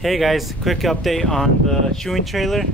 Hey guys, quick update on the shoeing trailer.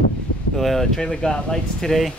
The trailer got lights today.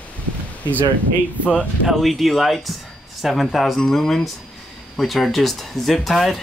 These are 8 foot LED lights, 7000 lumens, which are just zip tied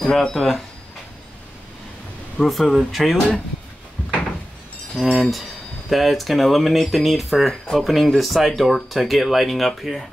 throughout the roof of the trailer. And that's going to eliminate the need for opening the side door to get lighting up here.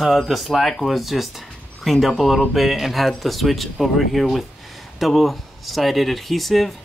Uh, the slack was just cleaned up a little bit and had the switch over here with double sided adhesive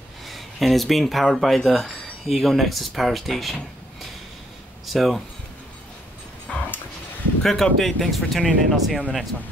and is being powered by the Ego Nexus power station. So, quick update. Thanks for tuning in. I'll see you on the next one.